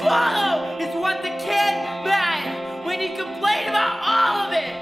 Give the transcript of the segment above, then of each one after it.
swallow is what the kid meant when he complained about all of it.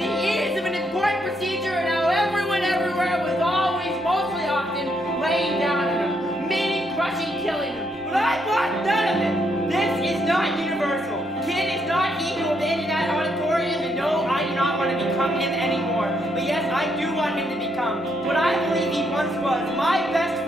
The ease of an important procedure and how everyone everywhere was always, mostly often, laying down on him, meaning, crushing, killing him. But I want none of it. This is not universal. Kid is not he who abandoned that auditorium, and no, I do not want to become him anymore. But yes, I do want him to become what I believe he once was, my best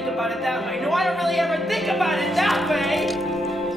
think about it that way. No, I don't really ever think about it that way.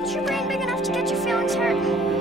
Is your brain big enough to get your feelings hurt?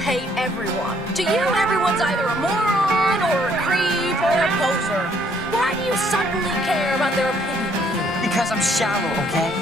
Hate everyone. To you, everyone's either a moron or a creep or a poser. Why do you suddenly care about their opinion of you? Because I'm shallow, okay?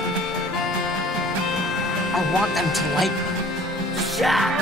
I want them to like me. Shut!